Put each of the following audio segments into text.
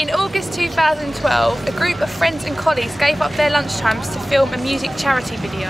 In August 2012, a group of friends and colleagues gave up their lunchtimes to film a music charity video.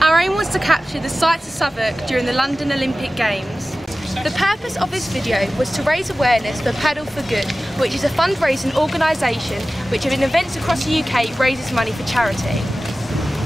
Our aim was to capture the sights of Southwark during the London Olympic Games. The purpose of this video was to raise awareness for Paddle for Good, which is a fundraising organisation which in events across the UK raises money for charity.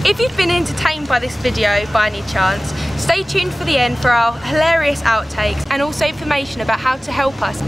If you've been entertained by this video by any chance, stay tuned for the end for our hilarious outtakes and also information about how to help us.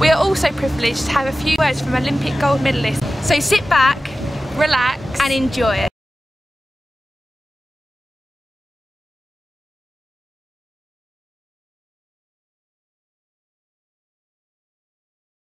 We are also privileged to have a few words from Olympic gold medalists. So sit back, relax and enjoy it.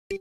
And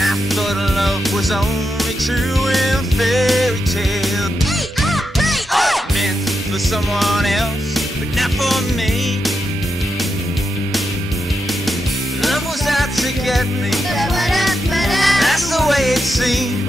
I thought love was only true in fairy tale. Uh, uh! Meant for someone else, but not for me. To me. That's the way it seems.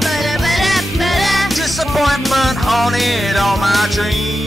Disappointment haunted all my dreams.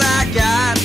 I got.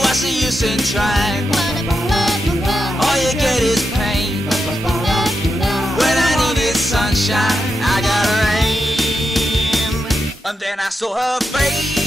What's the use in trying? All you get is pain. When I needed sunshine, I got rain. And then I saw her face.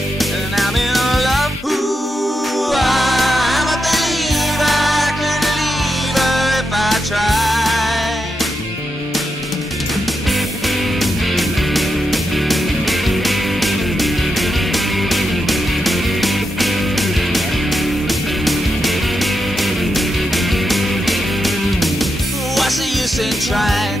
Trying?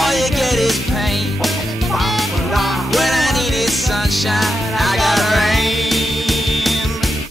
All you get is pain. When I needed sunshine, I got rain.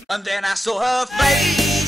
And then I saw her face.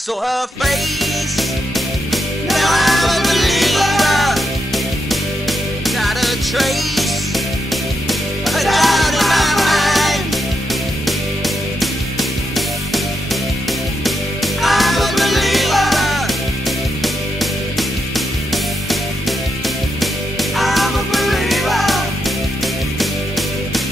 I saw her face.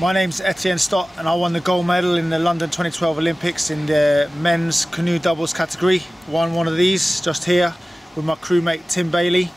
My name's Etienne Stott and I won the gold medal in the London 2012 Olympics in the men's canoe doubles category. Won one of these just here with my crewmate Tim Baillie.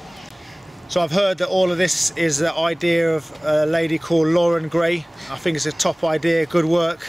So I've heard that all of this is the idea of a lady called Lauren Gray. I think it's a top idea, good work.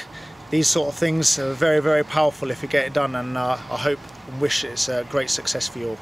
These sort of things are very, very powerful if you get it done and uh, I hope and wish it's a great success for you all.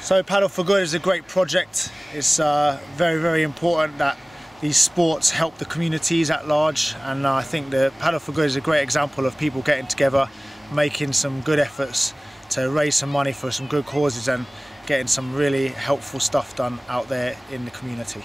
So Paddle for Good is a great project. It's uh, very, very important that these sports help the communities at large and I think the Paddle for Good is a great example of people getting together, making some good efforts to raise some money for some good causes and getting some really helpful stuff done out there in the community.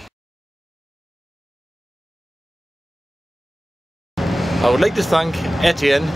I would like to thank Etienne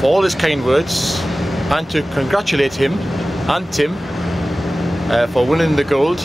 for all his kind words and to congratulate him and Tim uh, for winning the gold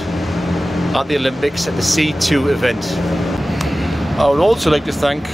at the Olympics at the C2 event. I would also like to thank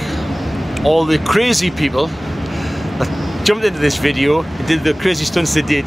all the crazy people that jumped into this video and did the crazy stunts they did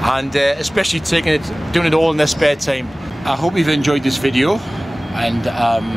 and uh, especially taking it, doing it all in their spare time. I hope you've enjoyed this video and um,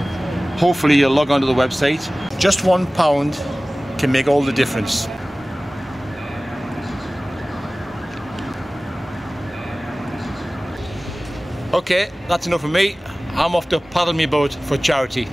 hopefully you'll log on to the website. Just one pound can make all the difference. Okay, that's enough of me. I'm off to paddle me boat for charity.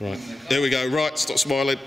Right, there we go. Right, stop smiling.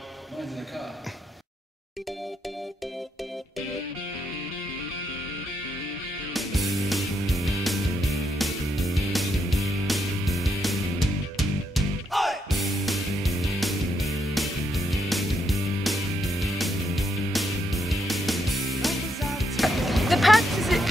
The purpose of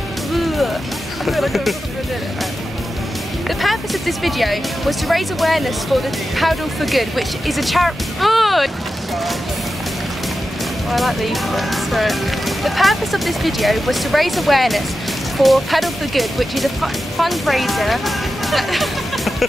The purpose of this video was to raise awareness for the Paddle for Good, which is a charity. Oh, I like these ones. Sorry. The purpose of this video was to raise awareness for Paddle for Good, which is a fu- fundraiser.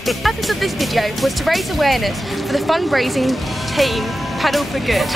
the purpose of this video was to raise awareness for the fundraising team Paddle for Good.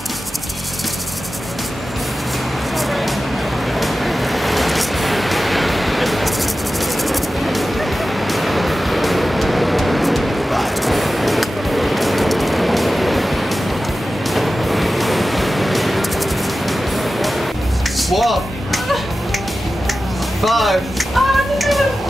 Five.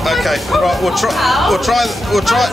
Okay, right, we'll try. We'll try. We'll try.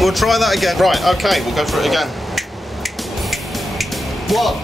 We'll try that again. Right, okay, we'll go for it again. One.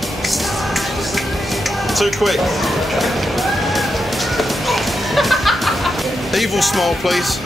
Too quick. Evil smile, please,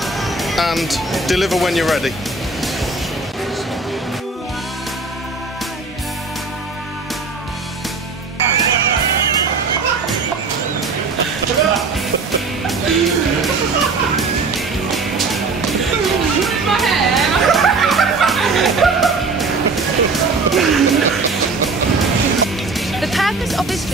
and deliver when you're ready.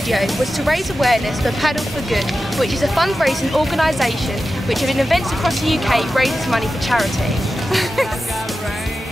Video was to raise awareness for Paddle for Good, which is a fundraising organisation which in events across the UK raises money for charity.